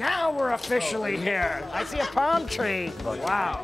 Now we're officially oh. here. I see a palm tree. Wow.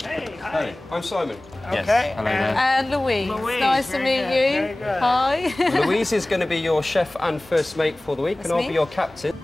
Hey, hi. Hey, I'm Simon. Okay. hello and- there. And Louise. Louise, nice to meet good, you. very good. Hi. Louise is going to be your chef and first mate for the week, That's and I'll me. be your captain.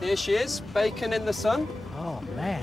Here she is, bacon in the sun. Oh, man.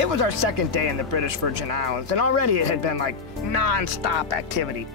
It was our second day in the British Virgin Islands, and already it had been like non-stop activity.